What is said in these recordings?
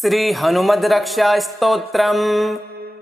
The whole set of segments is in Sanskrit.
श्रीहनुमद्रक्षास्तोत्रम्।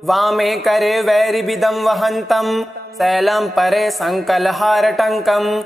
वामे करे वैरिविदम् वहन्तम् शैलम् परे सङ्कलहारटङ्कम्।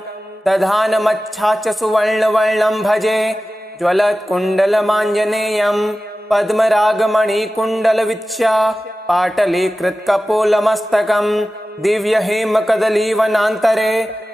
दधानमच्छाच सुवर्णवर्णम् भजे ज्वलत्कुण्डलमाञ्जनेयम्। पद्मरागमणिकुण्डलविच्या पाटलीकृत्कपोलमस्तकम्। दिव्यहेमकदलीवनान्तरे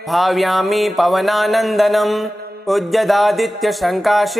भाव्यामि पवनानन्दनम्। उद्यदादित्यशङ्काश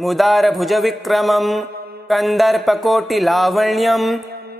मुदारभुजविक्रमम् कन्दर्पकोटिलावण्यम्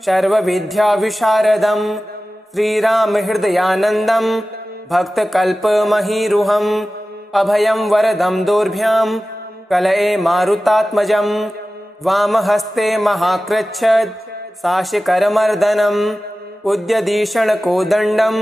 सर्वविद्याविशारदम् श्रीरामहृदयानन्दम् भक्तकल्पमहीरुहम् अभयम् वरदम् दोर्भ्याम् कलये मारुतात्मजम् वामहस्ते महाकृच्छद् साशिकरमर्दनम् उद्यदीषणकोदण्डम्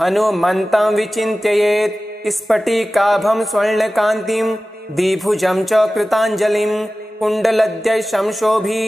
हनुमन्ताम् विचिन्तयेत् स्फटिकाभम् स्वर्णकान्तिम् दिभुजम् च कृताञ्जलिम् कुण्डलद्य शंशोभि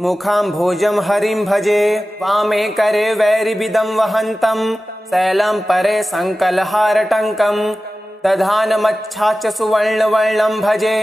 मुखाम् भोजम् हरिम् भजे वामे करे वैरिविदम् वहन्तम् शैलम् परे सङ्कलहारटङ्कम् दधानमच्छाच सुवर्णवर्णम् भजे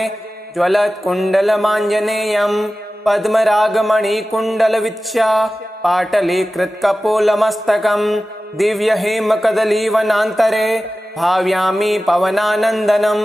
ज्वलत्कुण्डलमाञ्जनेयम् पद्मरागमणिकुण्डलविच्या पाटलीकृत्कपोलमस्तकम् दिव्यहेमकदलीवनान्तरे भाव्यामि पवनानन्दनम्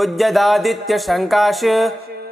उद्यदादित्यशङ्काश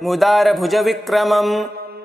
मुदारभुजविक्रमम्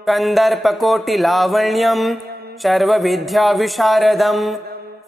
कन्दर्पकोटिलावण्यम् सर्वविद्याविशारदम्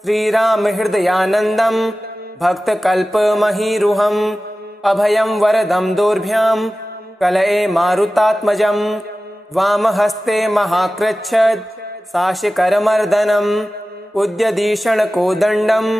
श्रीरामहृदयानन्दम् भक्तकल्पमहीरुहम् अभयम् वरदम् दोर्भ्याम् कलये मारुतात्मजम् वामहस्ते महाकृच्छद् साशिकरमर्दनम् उद्यदीषणकोदण्डम्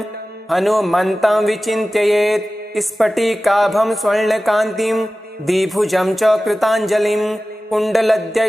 हनुमन्ताम् विचिन्तयेत् स्फटिकाभम् स्वर्णकान्तिम् दिभुजम् च कृताञ्जलिम् कुण्डलद्य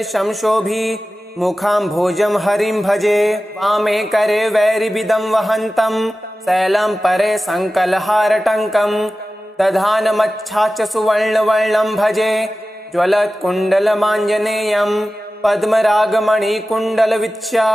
मुखाम् भोजम् हरिम् भजे वामे करे वैरिविदम् वहन्तम् शैलम् परे सङ्कलहारटङ्कम् दधानमच्छाच सुवर्णवर्णम् भजे ज्वलत्कुण्डलमाञ्जनेयम् पद्मरागमणिकुण्डलविच्या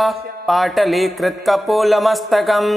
पाटलीकृत्कपोलमस्तकम्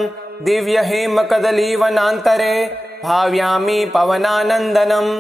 दिव्यहेमकदलीवनान्तरे भाव्यामि पवनानन्दनम्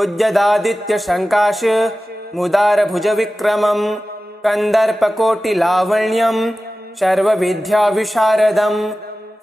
उद्यदादित्यशङ्काश मुदारभुजविक्रमम् कन्दर्पकोटिलावण्यम् सर्वविद्याविशारदम्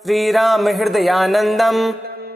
श्रीरामहृदयानन्दम्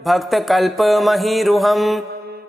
भक्तकल्पमहीरुहम्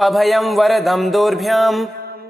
अभयम् वरदम् दोर्भ्याम्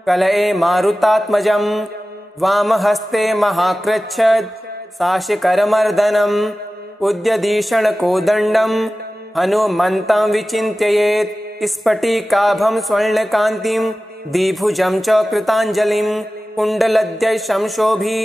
कलये मारुतात्मजम् वामहस्ते महाकृच्छद् साशिकरमर्दनम् उद्यदीषणकोदण्डम् हनुमन्ताम् विचिन्तयेत् स्फटिकाभम् स्वर्णकान्तिम् दिभुजम् च कृताञ्जलिम् कुण्डलद्य शंशोभि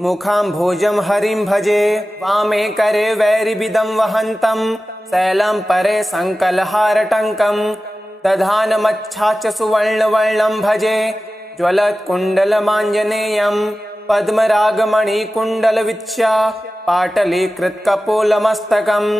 मुखाम् भोजम् हरिम् भजे वामे करे वहन्तम् शैलम् परे सङ्कलहारटङ्कम् दधानमच्छाच सुवर्णवर्णम् भजे ज्वलत्कुण्डलमाञ्जनेयम् पद्मरागमणिकुण्डलविच्या पाटलीकृत्कपोलमस्तकम्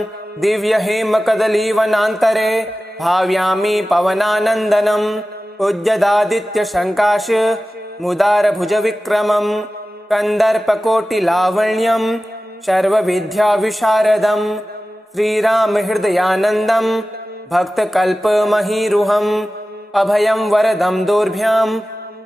दिव्यहेमकदलीवनान्तरे भाव्यामि पवनानन्दनम्। उद्यदादित्यशङ्काश मुदारभुजविक्रमम्। कन्दर्पकोटिलावण्यम् सर्वविद्याविशारदम् श्रीरामहृदयानन्दम् भक्तकल्पमहीरुहम्। अभयम् वरदम् दोर्भ्याम्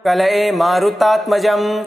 कलये मारुतात्मजम्।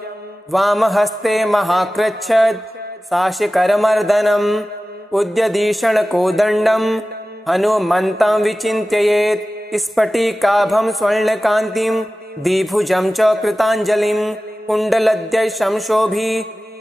वामहस्ते महाकृच्छद् साशिकरमर्दनम्। उद्यदीषणकोदण्डम् हनुमन्ताम् विचिन्तयेत् स्फटिकाभम् स्वर्णकान्तिम् दिभुजम् च कृताञ्जलिम् कुण्डलद्य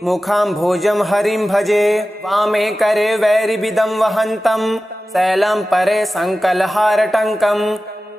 मुखाम् भोजम् हरिम् भजे। वामे करे वैरिविदम् वहन्तम् शैलम् परे सङ्कलहारटङ्कम्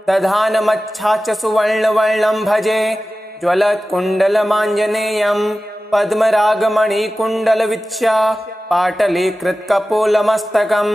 दधानमच्छाच सुवर्णवर्णम् भजे। ज्वलत्कुण्डलमाञ्जनेयम् पद्मरागमणिकुण्डलविच्या पाटलीकृत्कपोलमस्तकम्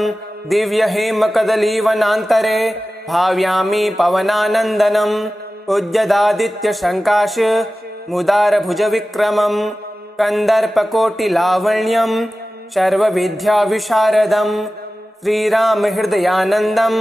दिव्यहेमकदलीवनान्तरे भाव्यामि पवनानन्दनम् उद्यदादित्यशङ्काश मुदारभुजविक्रमम् कन्दर्पकोटिलावण्यम् सर्वविद्याविशारदम् श्रीरामहृदयानन्दम्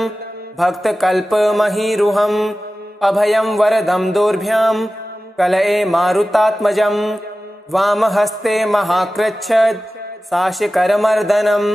भक्तकल्पमहीरुहम् अभयम् वरदम् दोर्भ्याम् कलये मारुतात्मजम् वामहस्ते महाकृच्छद् साशिकरमर्दनम्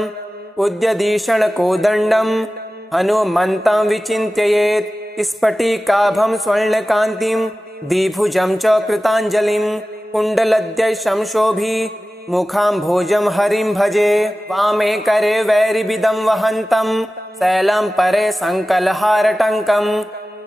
उद्यदीषणकोदण्डम् हनुमन्ताम् विचिन्तयेत् स्फटिकाभम् स्वर्णकान्तिम्। दिभुजम् च कृताञ्जलिम्। कुण्डलद्यै शंशोभि। मुखाम्भोजं हरिं भजे। वामे करे वैरिविदं वहन्तं शैलं परे सङ्कलहारटङ्कम्।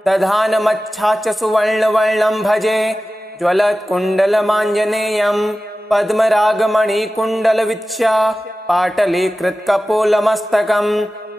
दधानमच्छा च सुवर्णवर्णं भजे। ज्वलत्कुण्डलमाञ्जनेयं पद्मरागमणिकुण्डलविच्या पाटलीकृत्कपोलमस्तकं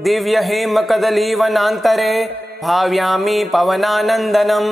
दिव्यहेमकदलीवनान्तरे भाव्यामि पवनानन्दनम्।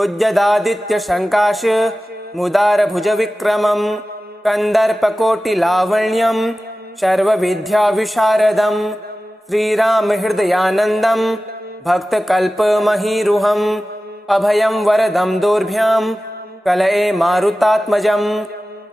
उद्यदादित्यशङ्काश मुदारभुजविक्रमं कन्दर्पकोटिलावण्यं सर्वविद्याविशारदं श्रीरामहृदयानन्दं भक्तकल्पमहीरुहम्। अभयं वरदं दोर्भ्यां कलये मारुतात्मजं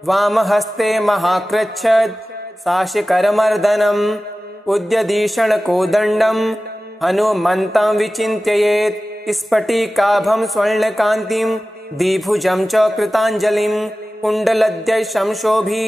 वामहस्ते महाकृच्छद् साशिकरमर्दनम् उद्यदीषणकोदण्डं हनुमन्तं विचिन्तयेत् स्फटिकाभं स्वर्णकान्तिं द्विभुजं च कृताञ्जलिं कुण्डलद्यै शंशोभि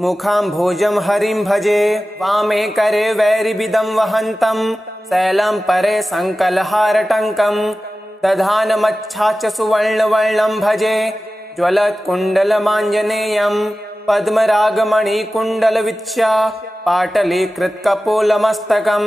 मुखाम्भोजं हरिं भजे वामे करे वैरिविदं वहन्तं शैलं परे सङ्कलहारटङ्कम् दधानमच्छा च सुवर्णवर्णं भजे ज्वलत्कुण्डलमाञ्जनेयं पद्मरागमणिकुण्डलविच्या पाटलीकृत्कपोलमस्तकं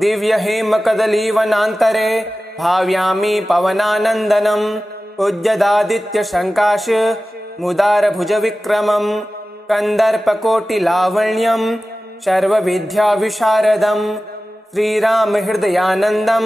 दिव्यहेमकदलीवनान्तरे भाव्यामि पवनानन्दनम् उद्यदादित्यशङ्काश मुदारभुजविक्रमं कन्दर्पकोटिलावण्यं सर्वविद्याविशारदम् श्रीरामहृदयानन्दं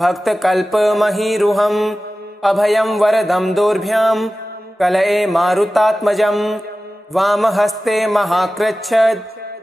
भक्तकल्पमहीरुहम् अभयं वरदं दोर्भ्यां कलये मारुतात्मजं वामहस्ते महाकृच्छद्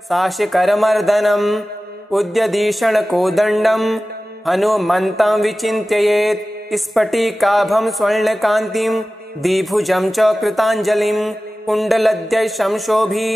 साशिकरमर्दनम् उद्यदीषणकोदण्डं हनुमन्तं विचिन्तयेत् स्फटिकाभं स्वर्णकान्तिं द्विभुजं च कृताञ्जलिं कुण्डलद्यै शंशोभि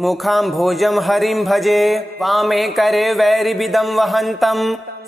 मुखाम्भोजं हरिं भजे वामे करे वैरिविदं वहन्तं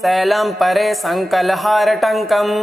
शैलं परे सङ्कलहारटङ्कम्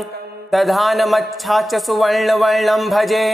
दधानमच्छा च सुवर्णवर्णं भजे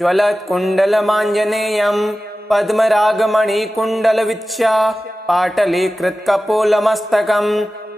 ज्वलत्कुण्डलमाञ्जनेयं पद्मरागमणिकुण्डलविच्या पाटलीकृत्कपोलमस्तकम्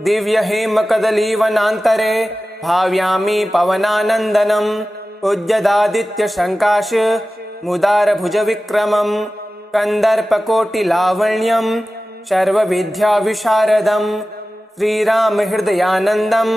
दिव्यहेमकदलीवनान्तरे भाव्यामि पवनानन्दनम् उद्यदादित्यशङ्काश मुदारभुजविक्रमं कन्दर्पकोटिलावण्यं सर्वविद्याविशारदं श्रीरामहृदयानन्दं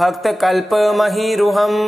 भक्तकल्पमहीरुहम्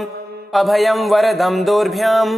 अभयं वरदं दोर्भ्यां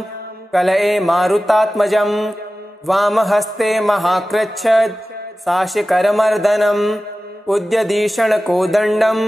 कलये मारुतात्मजं वामहस्ते महाकृच्छद्। साशिकरमर्दनम्। उद्यदीषणकोदण्डं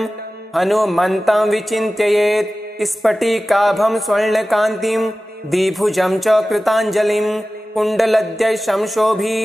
हनुमन्तं विचिन्तयेत् स्फटिकाभं स्वर्णकान्तिं द्विभुजं च कृताञ्जलिं कुण्डलद्यै शंशोभि।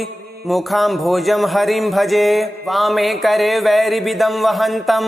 मुखाम्भोजं हरिं भजे। वामे करे वैरिविदं वहन्तं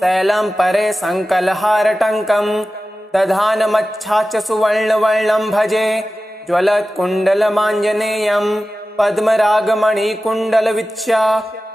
शैलं परे सङ्कलहारटङ्कम् दधानमच्छा च सुवर्णवर्णं भजे। ज्वलत्कुण्डलमाञ्जनेयं पद्मरागमणिकुण्डलविच्या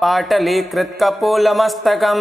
पाटलीकृत्कपोलमस्तकं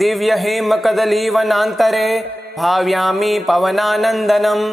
दिव्यहेमकदलीवनान्तरे भाव्यामि पवनानन्दनम्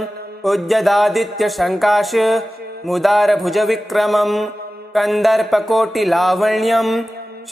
उद्यदादित्यशङ्काश मुदारभुजविक्रमं कन्दर्पकोटिलावण्यं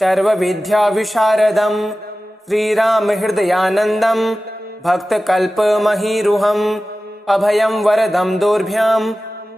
सर्वविद्याविशारदं। श्रीरामहृदयानन्दं भक्तकल्पमहीरुहम्। अभयं वरदं दोर्भ्यां।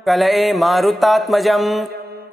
कलये मारुतात्मजं।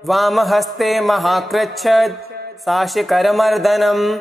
वामहस्ते महाकृच्छद्। साशिकरमर्दनम्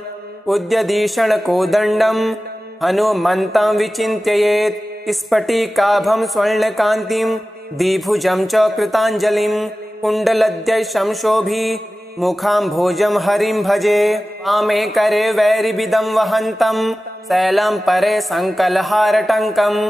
उद्यदीषणकोदण्डं। हनुमन्तं विचिन्तयेत् स्फटिकाभं स्वर्णकान्तिं। द्विभुजं च कृताञ्जलिं। कुण्डलद्यै शंशोभि। मुखाम्भोजं हरिं भजे। वामे करे वैरिविदं वहन्तं शैलं परे सङ्कलहारटङ्कम्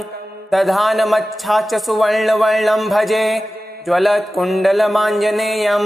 दधानमच्छा च सुवर्णवर्णं भजे। ज्वलत्कुण्डलमाञ्जनेयं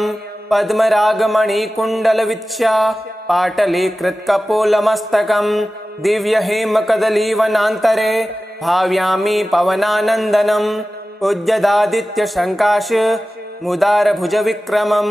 पद्मरागमणिकुण्डलविच्या पाटलीकृत्कपोलमस्तकं दिव्यहेमकदलीवनान्तरे। भाव्यामि पवनानन्दनम्। उद्यदादित्यशङ्काश मुदारभुजविक्रमं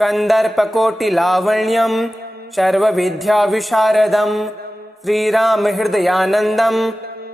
कन्दर्पकोटिलावण्यं सर्वविद्याविशारदं श्रीरामहृदयानन्दं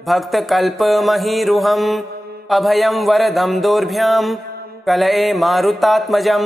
भक्तकल्पमहीरुहम् अभयं वरदं दोर्भ्यां कलये मारुतात्मजं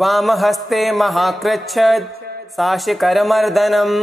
वामहस्ते महाकृच्छद् साशिकरमर्दनम्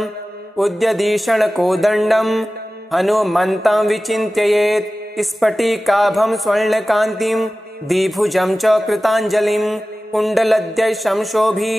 उद्यदीषणकोदण्डं हनुमन्तं विचिन्तयेत् स्फटिकाभं स्वर्णकान्तिं दीभुजं च कृताञ्जलिं कुण्डलद्यै शंशोभि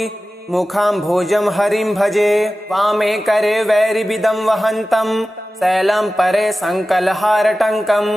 मुखाम्भोजं हरिं भजे वामे करे वैरिविदं वहन्तं शैलं परे सङ्कलहारटङ्कम्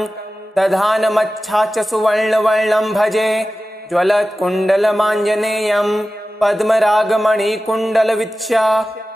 दधानमच्छा च सुवर्णवर्णं भजे ज्वलत्कुण्डलमाञ्जनेयम् पद्मरागमणिकुण्डलवित्स्या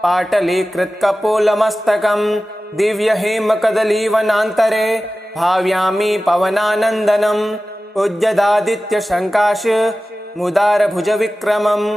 पाटलीकृत्कपोलमस्तकम् दिव्यहेमकदलीवनान्तरे भाव्यामि पवनानन्दनम् उद्यदादित्यशङ्काश मुदारभुजविक्रमम्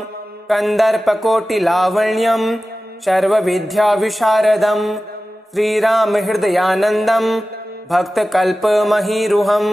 कन्दर्पकोटिलावण्यम् सर्वविद्याविशारदम् श्रीरामहृदयानन्दम् भक्तकल्पमहीरुहम्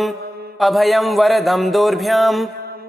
अभयं वरदं दोर्भ्याम्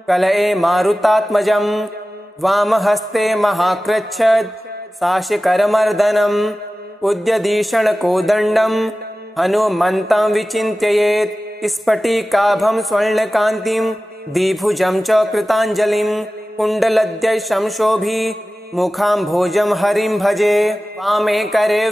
कलये मारुतात्मजम् वामहस्ते महाकृच्छद् साशिकरमर्दनम् उद्यदीषणकोदण्डम् हनुमन्तं विचिन्तयेत् स्फटिकाभं स्वर्णकान्तिम् दिभुजं च कृताञ्जलिम् कुण्डलद्यै शंशोभि मुखाम्भोजं हरिं भजे। वामे करे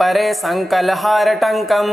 परे सङ्कलहारटङ्कम्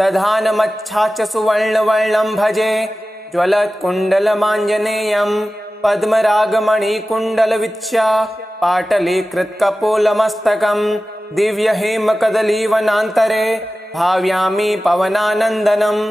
दधानमच्छा च सुवर्णवर्णं भजे ज्वलत्कुण्डलमाञ्जनेयम् पद्मरागमणिकुण्डलवित्स्या पाटलीकृत्कपोलमस्तकम् दिव्यहेमकदलीवनान्तरे भाव्यामि पवनानन्दनम्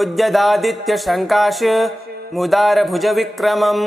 उद्यदादित्यशङ्काश मुदारभुजविक्रमम्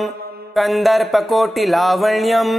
कन्दर्पकोटिलावण्यम्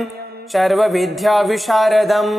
सर्वविद्याविशारदम्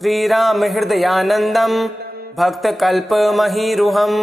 श्रीरामहृदयानन्दम् भक्तकल्पमहीरुहम्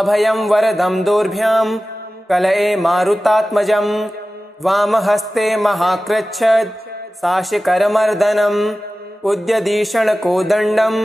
अभयं वरदं दोर्भ्याम् कलये मारुतात्मजम् वामहस्ते महाकृच्छद् साशिकरमर्दनम् उद्यदीषणकोदण्डम्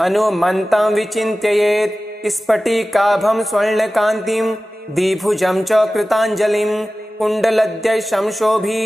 हनुमन्तं विचिन्तयेत् स्फटिकाभं स्वर्णकान्तिम् दिभुजं च कृताञ्जलिम् कुण्डलद्यै शंशोभि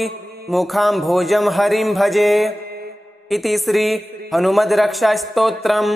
मुखाम्भोजं हरिं भजे इति श्री हनुमद्रक्षास्तोत्रम्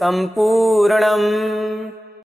सम्पूर्णम्